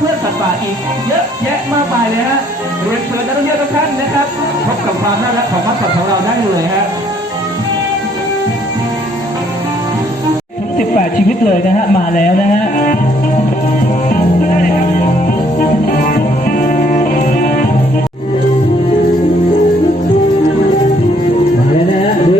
เพื่อนสัตว์ป่าอีกเยอะแยะมากมายเลยฮะเรียนเชิญนักท่องเที่ยวทุกท่านนะครับพบกับความน่ารักของมัสคอตของเราได้เลยฮะทั้ง18 ชีวิตเลยนะฮะมาแล้วนะฮะ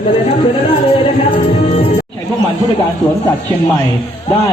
มาเลยครับเดินหน้าเลยนะครับใช้พวกมันผู้บริการสวนสัตว์เชียงใหม่ได้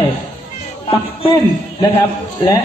ปักปิ้นนะครับ และ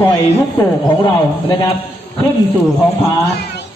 ปล่อยลูกโป่งของเรานะครับ ขึ้นสู่ท้องฟ้า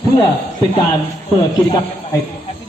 เพื่อเป็นการเปิดกิจกรรมไอ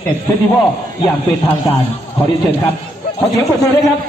เอ็ดเฟสติวัลอย่างเป็นทางการขอเรียนเชิญครับ ขอเสียงปรบมือด้วยครับ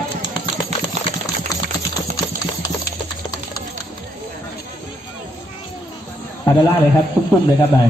อาดาล่าเลยครับตุ้มๆเลยครับนาย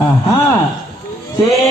อ่าห้าสี่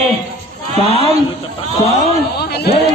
สามสองหนึ่ง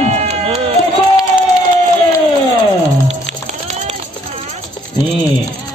นี่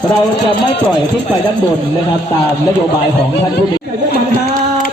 เราจะไม่ปล่อยขึ้นไปด้านบนนะครับ ตามนโยบายของท่านผู้มีพวกมันครับ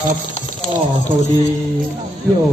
ครับก็สวัสดีเที่ยว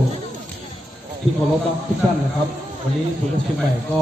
ที่เคารพทุกท่านนะครับ วันนี้ศูนย์เชียงใหม่ก็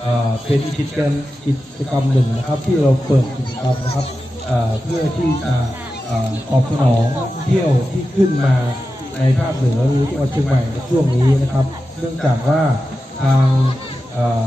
เอ่อเป็นกิจกรรมกิจกรรมหนึ่งนะครับ ที่เราเปิดกิจกรรมนะครับเอ่อเพื่อที่จะเอ่อตอบสนองเที่ยวที่ขึ้นมาในภาคเหนือหรือจังหวัดเชียงใหม่ในช่วงนี้นะครับ เนื่องจากว่าทางเอ่อ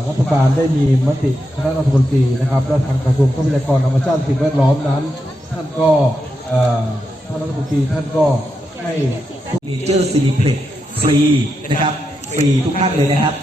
รัฐบาลได้มีมติคณะรัฐมนตรีนะครับและทางกระทรวงทรัพยากรธรรมชาติสิ่งแวดล้อมนั้น ท่านก็ท่านรัฐมนตรีท่านก็ให้เมเจอร์ซีนิเพล็กฟรีนะครับ ฟรีทุกท่านเลยนะครับ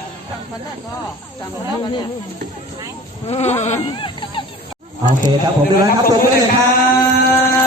โอเคครับผมดูแลครับตัวเพื่อนเลยครั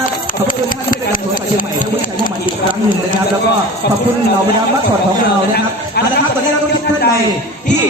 บขอบคุณท่านผู้จัดการสวนสัตว์เชียงใหม่ที่ให้เข้ามาอีกครั้งหนึ่งนะครับ แล้วก็ขอบคุณเหล่าบรรดามัสอตของเรานะครับเอาละครับตอนนี้เราต้องทุกท่านใดที่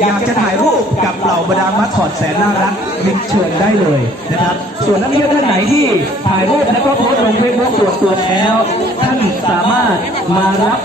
อยากจะถ่ายรูปกับเหล่าบรรดามัสคอตแสนน่ารักเรียนเชิญได้เลยนะครับ ส่วนนักเที่ยวท่านไหนที่ถ่ายรูปแล้วก็โพสต์ลงเฟซบุ๊กส่วนตัวแล้ว ท่านสามารถมารับ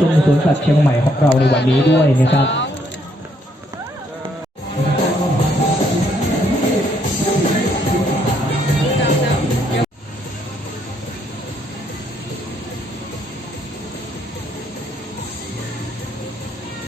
ชมสวนสัตว์เชียงใหม่ของเราในวันนี้ด้วยนะครับ